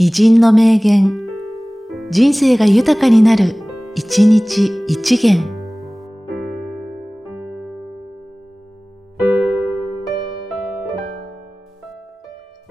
偉人の名言、人生が豊かになる、一日一元。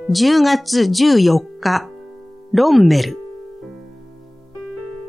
10月14日、ロンメル。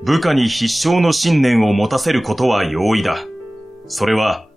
部下に必勝の信念を持たせることは容易だ。それは、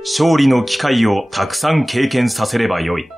勝利の機会をたくさん経験させればよい。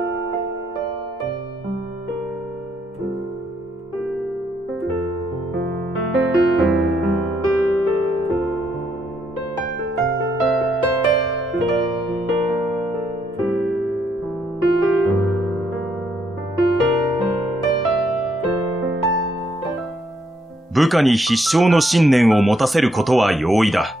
部下に必勝の信念を持たせることは容易だ。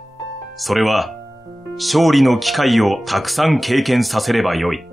それは、勝利の機会をたくさん経験させればよい。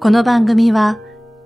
この番組は、